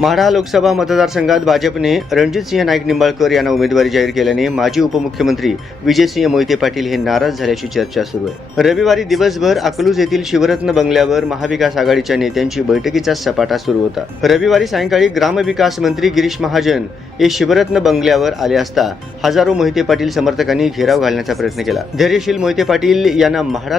माढा लोकसभा मतदारसंघात भाजपने रणजितसिंह नाईक निंबाळकर यांना उमेदवारी जाहीर केल्याने माजी उपमुख्यमंत्री विजयसिंह मोहिते पाटील हे नाराज झाल्याची चर्चा सुरू आहे. रविवारी दिवसभर अकलूज येथील शिवरत्न बंगल्यावर महाविकास आघाडीच्या नेत्यांची बैठकीचा सपाटा सुरू होता. रविवारी सायंकाळी ग्रामविकास मंत्री गिरीश महाजन हे शिवरत्न बंगल्यावर आले असता हजारो मोहिते पाटील समर्थकांनी घेराव घालण्याचा प्रयत्न केला. धैर्यशील मोहिते पाटील यांना म्हाडा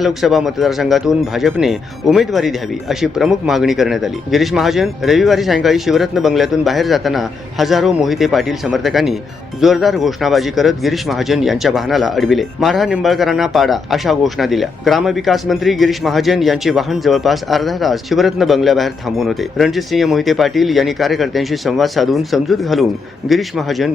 लोकसभा मतदारसंघातून भाजपने उमेदवारी द्यावी अशी प्रमुख मागणी करण्यात आली. गिरीश महाजन रविवारी सायंकाळी शिवरत्न बंगल्यातून बाहेर जाताना हजारो मोहिते पाटील समर्थकांनी जोरदार घोषणाबाजी करत गिरीश महाजन यांच्या वाहनाला अडविले. माढा निंबाळकरांना पाडा अशा घोषणा दिल्या. ग्रामविकास मंत्री गिरीश महाजन यांचे वाहन जवळपास अर्धा तास शिवरत्न बंगल्याबाहेर थांबून होते. रणजितसिंह मोहिते पाटील यांनी कार्यकर्त्यांशी संवाद साधून समजूत घालून गिरीश महाजन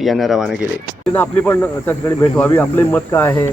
यांना रवाना केले. तिनं आपली पण त्या ठिकाणी भेट व्हावी. आपले मत काय आहे?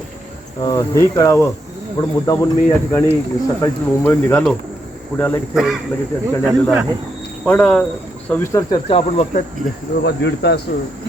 हेही कळावं. पण मुद्दामून मी या ठिकाणी सकाळी मुंबईहून निघालो. पुण्याला इथे लगेच या ठिकाणी आलेलो आहे. पण सविस्तर चर्चा आपण बघतायत. जवळपास दीड तास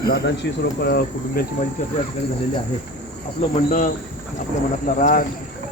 दादांशी सर्व कुटुंबियांची माझी चर्चा या ठिकाणी झालेली आहे. आपलं म्हणणं आपल्या मनातला राग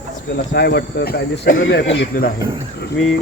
आपल्याला काय वाटतं काय नाही सगळं मी ऐकून घेतलेलं आहे. मी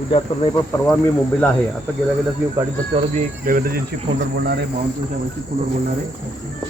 उद्या तर नाही पण परवा मी मुंबईला आहे. आता गेल्या गेल्याच मी गाडी बसल्यावर मी देवेंद्रजींशी फोनवर बोलणार आहे बावनकुळे साहेबांशी फोनवर बोलणार आहे.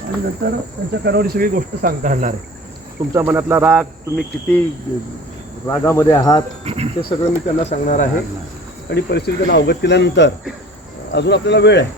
आणि नंतर त्यांच्या कानावर सगळी गोष्ट सांग घालणार आहे. तुमच्या मनातला राग तुम्ही किती रागामध्ये आहात ते सगळं मी त्यांना सांगणार आहे. आणि परिस्थिती त्यांना अवगत केल्यानंतर अजून आपल्याला वेळ आहे.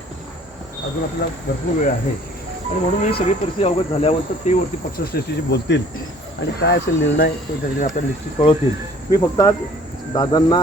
अजून आपल्याला भरपूर वेळ आहे. आणि म्हणून ही सगळी परिस्थिती अवगत झाल्यावर तर ते वरती पक्षश्रेष्ठीशी बोलतील. आणि काय असेल निर्णय ते त्यांनी आपल्याला निश्चित कळवतील. मी फक्त आज दादांना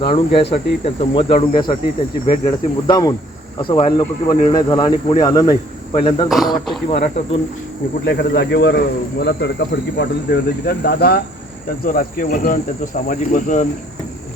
जाणून घ्यायसाठी त्यांचं मत जाणून घ्यायसाठी त्यांची भेट घेण्याची मुद्दा म्हणून असं व्हायला नको किंवा निर्णय झाला आणि कोणी आलं नाही. पहिल्यांदाच मला वाटतं की महाराष्ट्रातून मी कुठल्या एखाद्या जागेवर मला तडकाफडकी पाठवली देवेंद्रजी कारण दादा त्यांचं राजकीय वजन त्यांचं सामाजिक वजन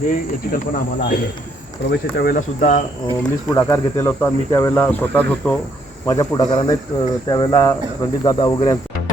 हे याची कल्पना आम्हाला आहे. प्रवेशाच्या वेळेलासुद्धा मीच पुढाकार घेतलेला होता. मी त्यावेळेला स्वतःच होतो. माझ्या पुढाकाराने त्यावेळेला रणजितदादा वगैरे